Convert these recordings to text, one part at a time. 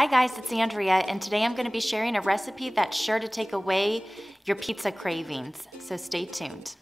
Hi guys, it's Andrea, and today I'm gonna be sharing a recipe that's sure to take away your pizza cravings, so stay tuned.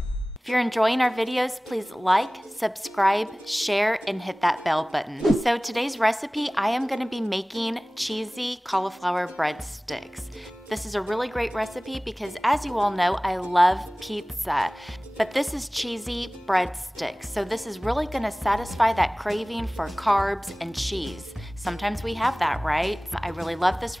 If you're enjoying our videos, please like, subscribe, share, and hit that bell button. So today's recipe, I am gonna be making cheesy cauliflower breadsticks. This is a really great recipe because as you all know, I love pizza. But this is cheesy breadsticks, so this is really gonna satisfy that craving for carbs and cheese. Sometimes we have that, right? I really love this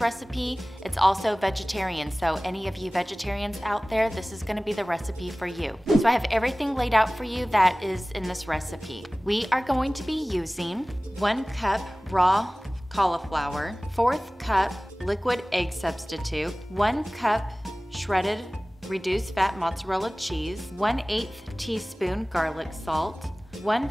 recipe. It's also vegetarian, so any of you vegetarians out there, this is gonna be the recipe for you. So I have everything laid out for you that is in this recipe. We are going to be using one cup raw cauliflower, fourth cup liquid egg substitute, one cup shredded reduced fat mozzarella cheese, 1 8 teaspoon garlic salt, 1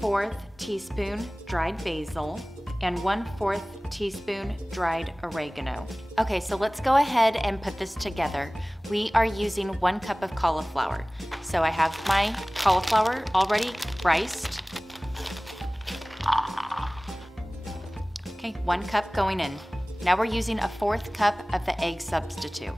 4 teaspoon dried basil, and 1 4 teaspoon dried oregano. Okay, so let's go ahead and put this together. We are using one cup of cauliflower. So I have my cauliflower already riced. Okay, one cup going in. Now we're using a fourth cup of the egg substitute.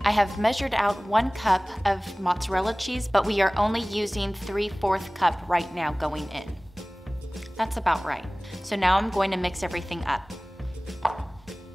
I have measured out one cup of mozzarella cheese, but we are only using 3 4th cup right now going in. That's about right. So now I'm going to mix everything up.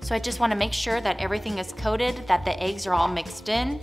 So I just wanna make sure that everything is coated, that the eggs are all mixed in,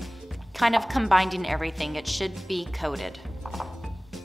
kind of combining everything. It should be coated.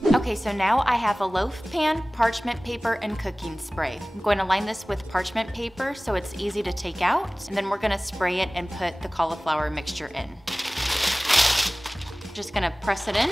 Okay, so now I have a loaf pan, parchment paper, and cooking spray. I'm going to line this with parchment paper so it's easy to take out, and then we're gonna spray it and put the cauliflower mixture in. I'm just gonna press it in.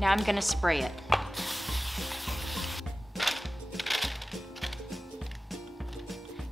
Now I'm gonna spray it.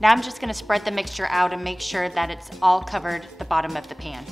Now I'm just gonna spread the mixture out and make sure that it's all covered the bottom of the pan.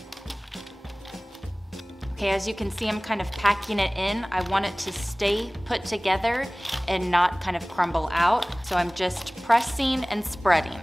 Okay, as you can see, I'm kind of packing it in. I want it to stay put together and not kind of crumble out. So I'm just pressing and spreading.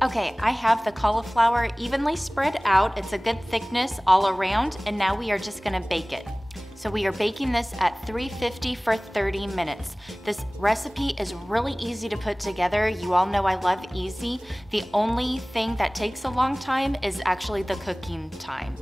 Okay, I have the cauliflower evenly spread out. It's a good thickness all around, and now we are just gonna bake it. So we are baking this at 350 for 30 minutes. This recipe is really easy to put together. You all know I love easy. The only thing that takes a long time is actually the cooking time.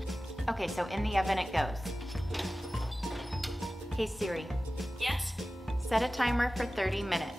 Okay, so in the oven it goes. Hey Siri. Yes? Set a timer for 30 minutes.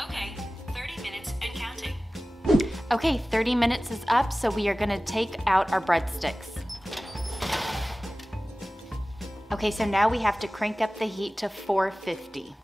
Okay, 30 minutes and counting. Okay, 30 minutes is up, so we are gonna take out our breadsticks. Okay, so now we have to crank up the heat to 450.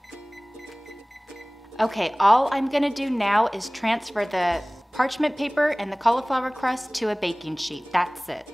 Okay, all I'm gonna do now is transfer the parchment paper and the cauliflower crust to a baking sheet. That's it.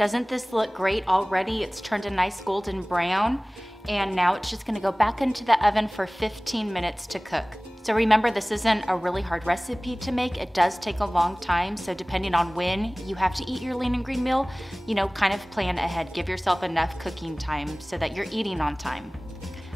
Doesn't this look great already? It's turned a nice golden brown and now it's just gonna go back into the oven for 15 minutes to cook. So remember, this isn't a really hard recipe to make. It does take a long time, so depending on when you have to eat your lean and green meal, you know, kind of plan ahead. Give yourself enough cooking time so that you're eating on time.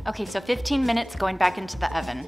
Okay, so 15 minutes going back into the oven.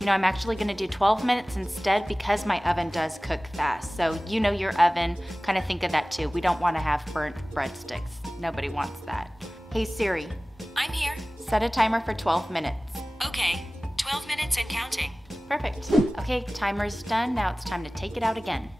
You know, I'm actually gonna do 12 minutes instead because my oven does cook fast. So you know your oven, kind of think of that too. We don't wanna have burnt breadsticks. Nobody wants that. Hey Siri, I'm here. set a timer for 12 minutes. Okay, 12 minutes and counting. Perfect. Okay, timer's done. Now it's time to take it out again.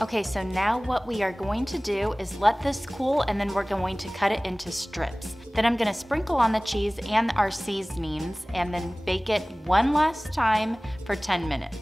Okay, so now what we are going to do is let this cool and then we're going to cut it into strips. Then I'm gonna sprinkle on the cheese and our seasonings and then bake it one last time for 10 minutes.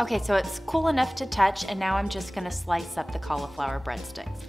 Okay, so it's cool enough to touch and now I'm just gonna slice up the cauliflower breadsticks.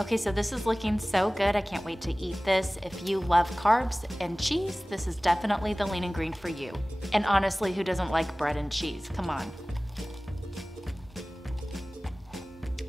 Okay, so this is looking so good. I can't wait to eat this. If you love carbs and cheese, this is definitely the lean and green for you. And honestly, who doesn't like bread and cheese? Come on.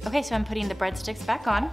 Okay, so I'm putting the breadsticks back on.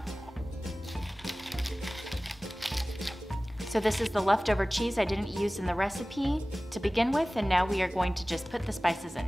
So this is the leftover cheese I didn't use in the recipe to begin with, and now we are going to just put the spices in.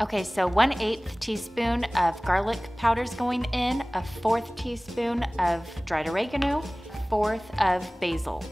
Okay, so 1 8th teaspoon of garlic powder is going in, a fourth teaspoon of dried oregano, fourth of basil.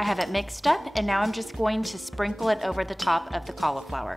I have it mixed up and now I'm just going to sprinkle it over the top of the cauliflower.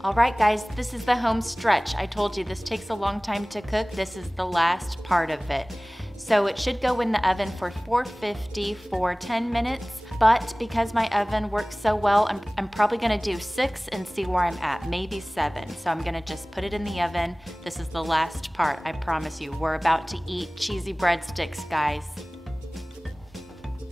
All right guys, this is the home stretch. I told you this takes a long time to cook. This is the last part of it. So it should go in the oven for 450 for 10 minutes, but because my oven works so well, I'm, I'm probably gonna do six and see where I'm at, maybe seven. So I'm gonna just put it in the oven. This is the last part, I promise you. We're about to eat cheesy breadsticks, guys.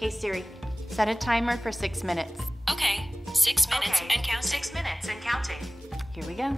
Hey Siri, Set a timer for six minutes. Okay, six minutes Okay, and counting. Six minutes and counting. Here we go.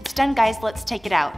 It's done, guys. Let's take it out.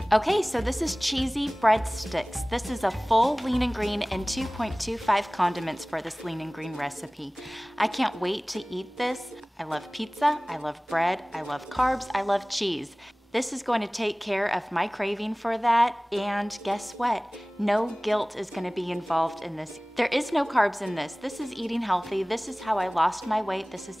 Okay, so this is cheesy breadsticks. This is a full lean and green and 2.25 condiments for this lean and green recipe. I can't wait to eat this. I love pizza, I love bread, I love carbs, I love cheese. This is going to take care of my craving for that, and guess what? No guilt is going to be involved in this. There is no carbs in this. This is eating healthy. This is how I lost my weight. This is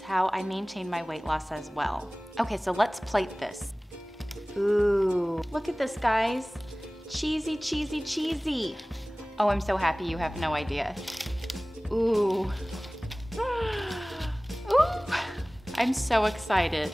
how I maintain my weight loss as well. Okay, so let's plate this. Ooh, look at this, guys. Cheesy, cheesy, cheesy. Oh, I'm so happy you have no idea. Ooh. Ooh. I'm so excited.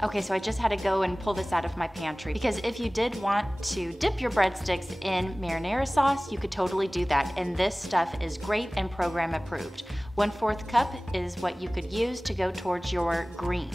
Okay, so I just had to go and pull this out of my pantry because if you did want to dip your breadsticks in marinara sauce, you could totally do that. And this stuff is great and program approved. One fourth cup is what you could use to go towards your green.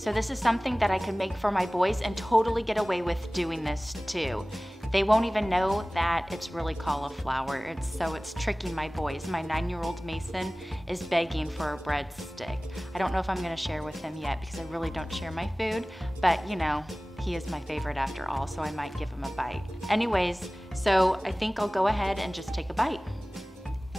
So this is something that I could make for my boys and totally get away with doing this too. They won't even know that it's really cauliflower. It's so it's tricking my boys. My nine-year-old Mason is begging for a breadstick. I don't know if I'm gonna share with him yet because I really don't share my food, but you know, he is my favorite after all, so I might give him a bite. Anyways, so I think I'll go ahead and just take a bite.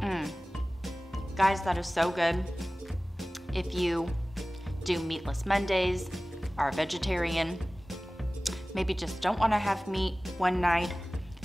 Mm. Guys, that is so good. If you do meatless Mondays, are vegetarian, maybe just don't want to have meat one night,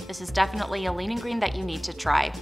this is definitely a lean and green that you need to try.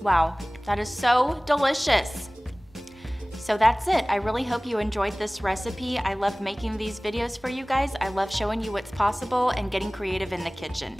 Wow, that is so delicious. So that's it. I really hope you enjoyed this recipe. I love making these videos for you guys. I love showing you what's possible and getting creative in the kitchen.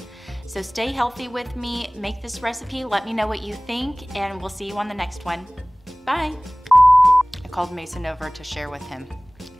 So stay healthy with me, make this recipe, let me know what you think, and we'll see you on the next one. Bye. I called Mason over to share with him.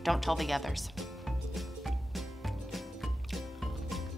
Don't tell the others.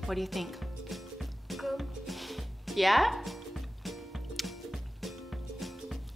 What do you think? Good. Yeah?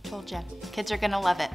Told ya. Kids are gonna love it.